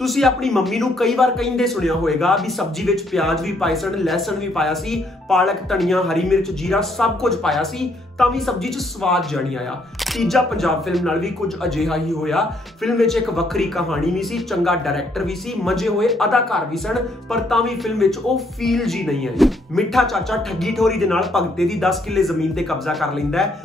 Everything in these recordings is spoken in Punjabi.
ਤੁਸੀਂ ਆਪਣੀ ਮੰਮੀ ਨੂੰ ਕਈ ਵਾਰ ਕਹਿੰਦੇ ਸੁਣਿਆ ਹੋਵੇਗਾ ਵੀ ਸਬਜ਼ੀ ਵਿੱਚ ਪਿਆਜ਼ ਵੀ ਪਾਏ ਸਨ ਲਹਿਸਣ ਵੀ ਪਾਇਆ ਸੀ, ਪਾਲਕ, ਧਨੀਆ, ਹਰੀ ਮਿਰਚ, ਜੀਰਾ ਸਭ ਕੁਝ ਪਾਇਆ ਸੀ, ਤਾਂ ਵੀ ਸਬਜ਼ੀ 'ਚ ਸਵਾਦ ਜਾਣੀ ਆਇਆ। ਤੀਜਾ ਪੰਜਾਬ ਫਿਲਮ ਨਾਲ ਵੀ ਕੁਝ ਅਜਿਹਾ ਹੀ ਹੋਇਆ। ਫਿਲਮ ਵਿੱਚ ਇੱਕ ਵੱਖਰੀ ਕਹਾਣੀ ਵੀ ਸੀ, ਚੰਗਾ ਡਾਇਰੈਕਟਰ ਵੀ ਸੀ, ਮਜੇ ਹੋਏ, ਅਦਾਕਾਰ ਵੀ ਸਨ, ਪਰ ਤਾਂ ਵੀ ਫਿਲਮ ਵਿੱਚ ਉਹ ਫੀਲ ਜੀ ਨਹੀਂ ਆਈ। ਮਿੱਠਾ ਚਾਚਾ ਠੱਗੀ ਠੋਰੀ ਦੇ ਨਾਲ ਭਗਤੇ ਦੀ 10 ਕਿੱਲੇ ਜ਼ਮੀਨ ਤੇ ਕਬਜ਼ਾ ਕਰ ਲੈਂਦਾ ਹੈ।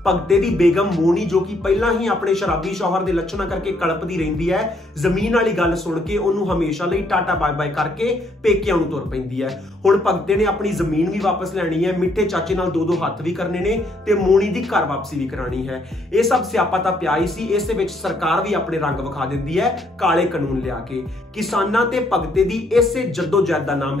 ਭਗਤੇ ਦੀ ਬੇਗਮ ਮੋਨੀ ਜੋ ਕਿ ਪਹਿਲਾਂ ਹੀ ਆਪਣੇ ਸ਼ਰਾਬੀ ਸ਼ੌਹਰ ਦੇ ਲੱਛਣਾਂ ਕਰਕੇ ਕਲਪਦੀ ਰਹਿੰਦੀ ਹੈ, ਜ਼ਮੀਨ ਵਾਲੀ ਗੱਲ ਸੁਣ ਕੇ ਉਹਨੂੰ ਹਮੇਸ਼ਾ ਲਈ ਟਾਟਾ ਬਾਏ ਬਾਏ ਕਰਕੇ ਪੇਕਿਆਂ ਨੂੰ ਤੁਰ ਪੈਂਦੀ ਹੈ। ਹੁਣ ਭਗਤੇ ਨੇ ਆਪਣੀ ਜ਼ਮੀਨ ਵੀ ਵਾਪਸ ਲੈਣੀ ਹੈ, ਮਿੱਠੇ ਚਾਚੇ ਨਾਲ ਦੋ ਦੋ ਹੱਥ ਵੀ ਕਰਨੇ ਨੇ ਤੇ ਮੋਨੀ ਦੀ ਘਰ ਵਾਪਸੀ ਵੀ ਕਰਾਣੀ ਹੈ। ਇਹ ਸਭ ਸਿਆਪਾ ਤਾਂ ਪਿਆ ਹੀ ਸੀ, ਇਸ ਦੇ ਵਿੱਚ ਸਰਕਾਰ ਵੀ ਆਪਣੇ ਰੰਗ ਵਿਖਾ ਦਿੰਦੀ ਹੈ, ਕਾਲੇ ਕਾਨੂੰਨ ਲਿਆ ਕੇ। ਕਿਸਾਨਾਂ ਤੇ ਭਗਤੇ ਦੀ ਇਸੇ ਜਦੋਜਹਿਦ ਦਾ ਨਾਮ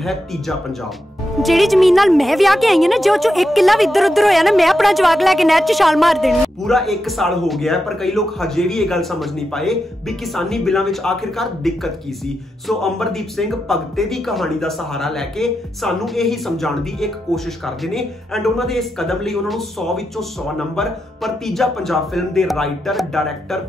ਹੈ ਤੀਜਾ ਪੰਜਾਬ। ਜਿਹੜੀ ਜ਼ਮੀਨ ਨਾਲ ਮੈਂ ਵਿਆਹ ਕੇ ਆਈ ਹਾਂ ਨਾ, ਜੋ ਚੋਂ ਇੱਕ ਕਿੱਲਾ ਵੀ ਇੱਧਰ ਉੱਧਰ ਹੋਇਆ ਨਾ, ਮੈਂ ਆਪਣਾ ਜਵਾਕ ਲੈ ਕੇ ਨਹਿਰ 'ਚ ਛਾਲ ਮਾਰ ਦੇਣੀ। ਪੂਰਾ 1 ਸਾਲ ਹੋ ਗਿਆ ਪਰ ਕਈ ਲੋਕ ਹਜੇ ਵੀ ਇਹ ਗੱਲ ਸਮਝ ਨਹੀਂ ਪਾਏ ਵੀ ਕਿਸਾਨੀ ਬਿੱਲਾਂ ਵਿੱਚ ਆਖਿਰਕਾਰ ਦਿੱਕਤ ਕੀ ਸੀ। ਸੋ ਅੰਬਰਦੀਪ ਸਿੰਘ ਭਗਤੇ ਦੀ ਕਹਾਣੀ ਦਾ ਸਹਾਰਾ ਲੈ ਕੇ ਸਾਨੂੰ ਇਹੀ ਸਮਝਾਉਣ ਦੀ ਇੱਕ ਕੋਸ਼ਿਸ਼ ਕਰਦੇ ਨੇ ਐਂਡ ਉਹਨਾਂ ਦੇ ਇਸ ਕਦਮ ਲਈ ਉਹਨਾਂ ਨੂੰ 100 ਵਿੱਚੋਂ 100 ਨੰਬਰ, ਪਰ ਤੀਜਾ ਪੰਜਾਬ ਫਿਲਮ ਦੇ ਰਾਈਟਰ ਡਾਇਰੈਕਟਰ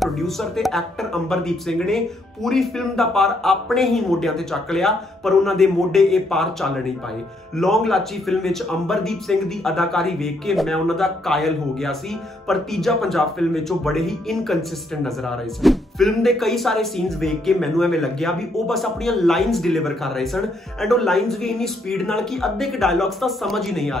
ਪ੍ਰੋਡਿਊਸਰ ਤੇ ਐਕਟਰ ਅੰਬਰਦੀਪ ਸਿੰਘ ਨੇ ਪੂਰੀ ਫਿਲਮ ਦਾ ਪਾਰ ਆਪਣੇ ਹੀ ਮੋਢਿਆਂ ਤੇ ਚੱਕ ਲਿਆ। ਪਰ ਉਹਨਾਂ ਦੇ ਮੋਢੇ ਇਹ ਪਾਰ ਚੱਲ ਨਹੀਂ ਪਾਏ। ਲੌਂਗ ਲਾਚੀ ਫਿਲਮ ਵਿੱਚ ਅੰਬਰਦੀਪ ਸਿੰਘ ਦੀ ਅਦਾਕਾਰੀ ਵੇਖ ਕੇ ਮੈਂ ਉਹਨਾਂ ਦਾ ਕਾਇਲ ਹੋ ਗਿਆ ਸੀ, ਪਰ ਤੀਜਾ ਪੰਜਾਬ ਫਿਲਮ ਵਿੱਚ ਉਹ ਬੜੇ ਹੀ ਇਨਕਨਸਿਸਟੈਂਟ ਨਜ਼ਰ ਆ ਰਹੇ ਸਨ। ਫਿਲਮ ਦੇ ਕਈ ਸਾਰੇ ਸੀਨਸ ਵੇਖ ਕੇ ਮੈਨੂੰ ਐਵੇਂ ਲੱਗਿਆ ਵੀ ਉਹ ਬਸ ਆਪਣੀਆਂ ਲਾਈਨਸ ਡਿਲੀਵਰ ਕਰ ਰਹੇ ਸਨ ਐਂਡ ਉਹ ਲਾਈਨਸ ਵੀ ਇੰਨੀ ਸਪੀਡ ਨਾਲ ਕਿ ਅੱਧੇ ਕੇ ਡਾਇਲੌਗਸ ਤਾਂ ਸਮਝ ਹੀ ਨਹੀਂ ਆ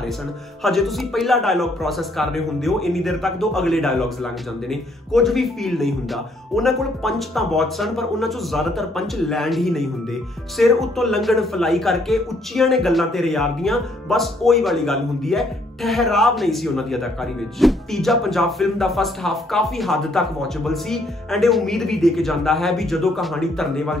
ਰਹੇ ਸਨ। ਹਜੇ ਤੁਸੀਂ ਪਹਿਲਾ ਡਾਇਲੌਗ ਪ੍ਰੋਸੈਸ ਕਰ ਰਹੇ ਹੁੰਦੇ ਹੋ, ਇੰਨੀ ਦੇਰ ਤੱਕ ਦੋ ਅਗਲੇ ਡਾਇਲੌਗਸ ਲੰਘ ਜਾਂਦੇ ਨੇ। ਕੁਝ ਵੀ ਫੀਲ ਨਹੀਂ ਹੁੰਦਾ। ਉਹਨਾਂ ਕੋਲ ਪੰਚ ਤਾਂ ਬਹੁਤ ਸਨ, ਪਰ ਉਹਨਾਂ ਚੋਂ ਜ਼ਿਆਦਾਤਰ ਪੰਚ ਲੈਂਡ ਹੀ ਨਹੀਂ ਹੁੰਦੇ। ਸਿਰ ਉੱਤੋਂ ਲੰਘਣ ਫਲਾਈ ਕਰਕੇ ਉੱਚੀਆਂ ਨੇ ਗੱਲਾਂ ਤੇ ਰਿਆਰਦੀਆਂ ਬਸ ਉਹੀ ਵਾਲੀ ਗੱਲ ਹੁੰਦੀ ਹੈ। ਠਹਿਰਾਵ ਨਹੀਂ ਸੀ ਉਹਨਾਂ ਦੀ ਅਦਾਕਾਰੀ ਵਿੱਚ। ਤੀਜਾ ਪੰਜਾਬ ਫਿਲਮ ਦਾ ਫਸਟ ਹਾਫ ਕਾਫੀ ਹੱਦ ਤੱਕ ਵਾਚੇਬਲ ਸੀ ਐਂਡ ਇਹ ਉਮੀਦ ਵੀ ਦੇ ਕੇ ਜਾਂਦਾ ਹੈ ਵੀ ਜਦੋਂ ਕਹਾਣੀ ਧਰਨੇ ਵੱਲ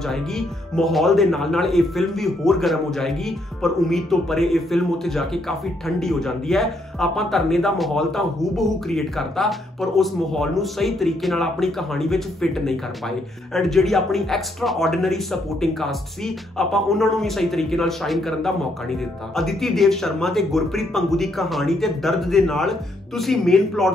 ਜਾਏਗੀ, ਮਾਹੌਲ ਦੇ ਨਾਲ ਨਾਲ ਇਹ ਫਿਲਮ ਵੀ ਹੋਰ ਗਰਮ ਹੋ ਜਾਏਗੀ, ਪਰ ਉਮੀਦ ਤੋਂ ਪਰੇ ਇਹ ਫਿਲਮ ਉੱਥੇ ਜਾ ਕੇ ਕਾਫੀ ਠੰਡੀ ਹੋ ਜਾਂਦੀ ਹੈ। ਆਪਾਂ ਧਰਨੇ ਦਾ ਮਾਹੌਲ ਤਾਂ ਹੂਬਹੂ ਕ੍ਰੀਏਟ ਕਰਤਾ, ਪਰ ਉਸ ਮਾਹੌਲ ਨੂੰ ਸਹੀ ਤਰੀਕੇ ਨਾਲ ਆਪਣੀ ਕਹਾਣੀ ਵਿੱਚ ਫਿੱਟ ਨਹੀਂ ਕਰ ਪਾਏ। ਐਂਡ ਜਿਹੜੀ ਆਪਣੀ ਐਕਸਟਰਾ ਆਰਡੀਨਰੀ ਸਪੋਰਟਿੰਗ ਕਾਸਟ ਸੀ, ਆਪਾਂ ਉਹਨਾਂ ਨੂੰ ਵੀ ਸਹੀ ਤਰੀਕੇ ਨਾਲ ਸ਼ਾਈਨ ਕਰਨ ਦਾ ਮੌਕਾ ਨਹੀਂ ਦਿੱਤਾ। ਅਦਿਤੀ ਦੇਵ ਸ਼ਰਮਾ ਤੇ ਗੁਰਪ੍ਰੀਤ ਪੰਗੂ ਦੀ ਕਹਾਣੀ ਤੇ ਦਰਦ ਦੇ ਨਾਲ ਤੁਸੀਂ ਮੇਨ ਪਲਾਟ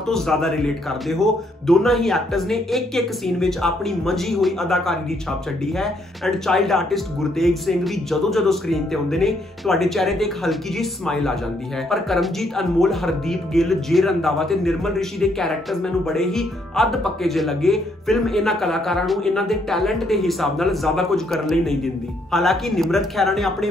ਤੋਂ ਜ਼ਿਆਦਾ ਰਿਲੇਟ ਕਰਦੇ ਹੋ। ਦੋਨਾਂ ਹੀ ਐਕਟਰਸ ਨੇ ਇੱਕ ਇੱਕ ਸੀਨ ਵਿੱਚ ਆਪਣੀ ਮੰਜੀ ਹੋਈ ਅਦਾਕਾਰੀ ਦੀ ਛਾਪ ਛੱਡੀ ਹੈ। And child artist Gurtej Singh ਵੀ ਜਦੋਂ ਜਦੋਂ ਸਕਰੀਨ ਤੇ ਆਉਂਦੇ ਨੇ, ਤੁਹਾਡੇ ਚਿਹਰੇ ਤੇ ਇੱਕ ਹਲਕੀ ਜੀ ਸਮਾਈਲ ਆ ਜਾਂਦੀ ਹੈ। ਪਰ ਕਰਮਜੀਤ, ਅਨਮੋਲ, ਹਰਦੀਪ ਗਿੱਲ, ਜੇ ਰੰਦਾਵਾ ਤੇ ਨਿਰਮਲ ਰਿਸ਼ੀ ਦੇ ਕੈਰੈਕਟਰਸ ਮੈਨੂੰ ਬੜੇ ਹੀ ਅੱਧ ਪੱਕੇ ਜੇ ਲੱਗੇ। ਫਿਲਮ ਇਹਨਾਂ ਕਲਾਕਾਰਾਂ ਨੂੰ ਇਹਨਾਂ ਦੇ ਟੈਲੈਂਟ ਦੇ ਹਿਸਾਬ ਨਾਲ ਜ਼ਿਆਦਾ ਕੁਝ ਕਰਨ ਲਈ ਨਹੀਂ ਦਿੰਦੀ। ਹਾਲਾਂਕਿ ਨਿਮਰਤ ਖੈਰਾ ਨੇ ਆਪਣੇ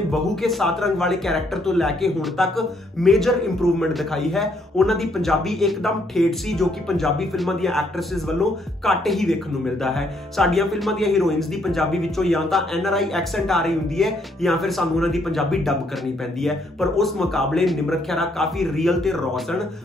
ਬਹੂ ਕੇ ਸਾਤ ਰੰਗ ਵਾਲੇ ਕੈਰੈਕਟਰ ਤੋਂ ਲੈ ਕੇ ਹੁਣ ਤੱਕ ਮੇਜਰ ਇੰਪਰੂਵਮੈਂਟ ਦਿਖਾਈ ਹੈ। ਉਹਨਾਂ ਦੀ ਪੰਜਾਬੀ ਇੱਕਦਮ ਠੇਠ ਸੀ, ਜੋ ਕਿ ਪੰਜਾਬੀ ਫਿਲਮਾਂ ਦੀਆਂ ਐਕਟ੍ਰੈਸਸ ਵੱਲੋਂ ਘੱਟ ਹੀ ਵੇਖਣ ਨੂੰ ਮਿਲਦਾ ਹੈ। ਸਾਡੀਆਂ ਫਿਲਮਾਂ ਦੀਆਂ ਹੀਰੋਇਨਸ ਦੀ ਪੰਜਾਬੀ ਵਿੱਚੋਂ ਜਾਂ ਤਾਂ ਐਨਆਰਆਈ ਐਕਸੈਂਟ ਆ ਰਹੀ ਹੁੰਦੀ ਹੈ, ਜਾਂ ਫਿਰ ਸਾਨੂੰ ਉਹਨਾਂ ਦੀ ਪੰਜਾਬੀ ਡੱਬ ਕਰਨੀ ਪੈਂਦੀ ਹੈ। ਪਰ ਉਸ ਮੁਕਾਬਲੇ ਨਿਮਰਤ ਖੈਰਾ ਕਾਫੀ ਰੀਅਲ ਤੇ ਰੌ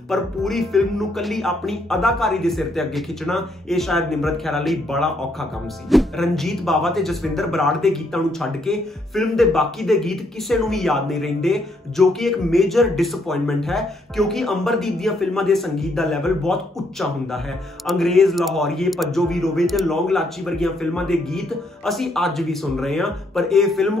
ਪਰ ਪੂਰੀ ਫਿਲਮ ਨੂੰ ਕੱਲੀ ਆਪਣੀ ਅਦਾਕਾਰੀ ਦੇ ਸਿਰ ਤੇ ਅੱਗੇ ਖਿੱਚਣਾ, ਇਹ ਸ਼ਾਇਦ ਨਿਮਰਤ ਖੈਰਾ ਲਈ ਬੜਾ ਔਖਾ ਕੰਮ ਸੀ। ਰਣਜੀਤ ਬਾਵਾ ਤੇ ਜਸਵਿੰਦਰ ਬਰਾੜ ਦੇ ਗੀਤਾਂ ਨੂੰ ਛੱਡ ਕੇ ਫਿਲਮ ਦੇ ਬਾਕੀ ਦੇ ਗੀਤ ਕਿਸੇ ਨੂੰ ਵੀ ਯਾਦ ਨਹੀਂ ਰਹਿੰਦੇ, ਜੋ ਕਿ ਇੱਕ ਮੇਜਰ ਡਿਸਪਾਇੰਟਮੈਂਟ ਹੈ। ਕਿਉਂਕਿ ਅੰਬਰਦੀਪ ਦੀਆਂ ਫਿਲਮਾਂ ਦੇ ਸੰਗੀਤ ਦਾ ਲੈਵਲ ਬਹੁਤ ਉੱਚਾ ਹੁੰਦਾ ਹੈ। ਅੰਗਰੇਜ਼, ਲਾਹੌਰੀਏ ਪੱਜੋ ਵੀ ਰੋਵੇ ਤੇ ਲੌਂਗ ਲਾਚੀ ਵਰਗੀਆਂ ਫਿਲਮਾਂ ਦੇ ਗੀਤ ਅਸੀਂ ਅੱਜ ਵੀ ਸੁਣ ਰਹੇ ਹਾਂ, ਪਰ ਇਹ ਫਿਲਮ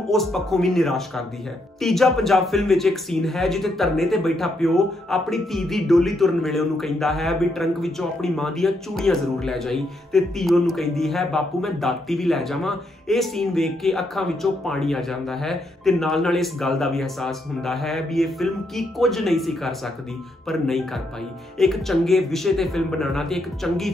ਉਸ ਪੱਖੋਂ ਵੀ ਨਿਰਾਸ਼ ਕਰਦੀ ਹੈ। ਤੀਜਾ ਪੰਜਾਬ ਫਿਲਮ ਵਿੱਚ ਇੱਕ ਸੀਨ ਹੈ ਜਿੱਥੇ ਧਰਨੇ ਤੇ ਬੈਠਾ ਪਿਓ ਆਪਣੀ ਧੀ ਦੀ ਡੋਲੀ ਤੁਰਨ ਵੇਲੇ ਉਹਨੂੰ ਕਹਿੰਦਾ ਹੈ ਵੀ ਟਰੰਕ ਵਿੱਚੋਂ ਆਪਣੀ ਮਾਂ ਦੀਆਂ ਚੂੜੀਆਂ ਜ਼ਰੂਰ ਲੈ ਜਾਈ ਤੇ ਧੀ ਉਹਨੂੰ ਕਹਿੰਦੀ ਹੈ, ਬਾਪੂ, ਮੈਂ ਦਾਤੀ ਵੀ ਲੈ ਜਾਵਾਂ। ਇਹ ਸੀਨ ਵੇਖ ਕੇ ਅੱਖਾਂ ਵਿੱਚੋਂ ਪਾਣੀ ਆ ਜਾਂਦਾ ਹੈ ਤੇ ਨਾਲ ਨਾਲ ਇਸ ਗੱਲ ਦਾ ਵੀ ਅਹਿਸਾਸ ਹੁੰਦਾ ਹੈ ਵੀ ਇਹ ਫਿਲਮ ਕੀ ਕੁਝ ਨਹੀਂ ਸੀ ਕਰ ਸਕਦੀ। ਸਕਦੀ, ਪਰ ਨਹੀਂ ਕਰ ਪਾਈ। ਇੱਕ ਚੰਗੇ ਵਿਸ਼ੇ ਤੇ ਫਿਲਮ ਬਣਾਉਣਾ ਤੇ ਇੱਕ ਚੰਗੀ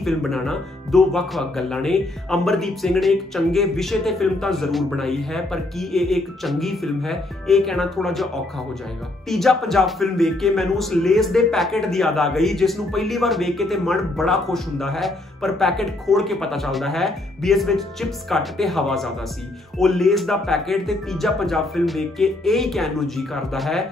ਫਿਲਮ ਬਣਾਉਣਾ ਦੋ ਵੱਖ-ਵੱਖ ਗੱਲਾਂ ਨੇ। ਅੰਬਰਦੀਪ ਸਿੰਘ ਨੇ ਇੱਕ ਚੰਗੇ ਵਿਸ਼ੇ ਤੇ ਫਿਲਮ ਤਾਂ ਜ਼ਰੂਰ ਬਣਾਈ ਹੈ, ਪਰ ਕੀ ਇਹ ਇੱਕ ਚੰਗੀ ਫਿਲਮ ਹੈ? ਇਹ ਕਹਿਣਾ ਥੋੜਾ ਜਿਹਾ ਔਖਾ ਹੋ ਜਾਏਗਾ। ਤੀਜਾ ਪੰਜਾਬ ਫਿਲਮ ਵੇਖ ਕੇ ਮੈਨੂੰ ਉਸ ਲੇਸ ਦੇ ਪੈਕੇਟ ਦੀ ਯਾਦ ਆ ਗਈ, ਜਿਸ ਨੂੰ ਪਹਿਲੀ ਵਾਰ ਵੇਖ ਕੇ ਤੇ ਮਨ ਬੜਾ ਖੁਸ਼ ਹੁੰਦਾ ਹੈ, ਪਰ ਪੈਕੇਟ ਖੋਲ ਕੇ ਪਤਾ ਚੱਲਦਾ ਹੈ, ਵੀ ਇਸ ਵਿੱਚ ਚਿਪਸ ਘੱਟ ਤੇ ਹਵਾ ਜ਼ਿਆਦਾ ਸੀ। ਉਹ ਲੇਸ ਦਾ ਪੈਕੇਟ ਤੇ ਤੀਜਾ ਪੰਜਾਬ ਫਿਲਮ ਵੇਖ ਕੇ ਇਹ ਹੀ ਕਹਿਣ ਨੂੰ ਜੀ ਕਰਦਾ ਹੈ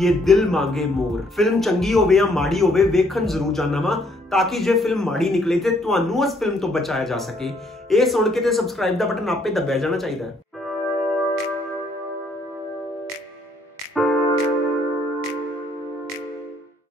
ਇਹ ਦਿਲ ਮੰਗੇ ਮੋਰ। ਫਿਲਮ ਚੰਗੀ ਹੋਵੇ ਜਾਂ ਮਾੜੀ ਹੋਵੇ, ਵੇਖਣ ਜ਼ਰੂਰ ਜਾਣਾ ਵਾ, ਤਾਂ ਕਿ ਜੇ ਫਿਲਮ ਮਾੜੀ ਨਿਕਲੇ ਤੇ ਤੁਹਾਨੂੰ ਉਸ ਫਿਲਮ ਤੋਂ ਬਚਾਇਆ ਜਾ ਸਕੇ। ਇਹ ਸੁਣ ਕੇ ਤੇ ਸਬਸਕ੍ਰਾਈਬ ਦਾ ਬਟਨ ਆਪੇ ਦੱਬਿਆ ਜਾਣਾ ਚਾਹੀਦਾ ਹੈ।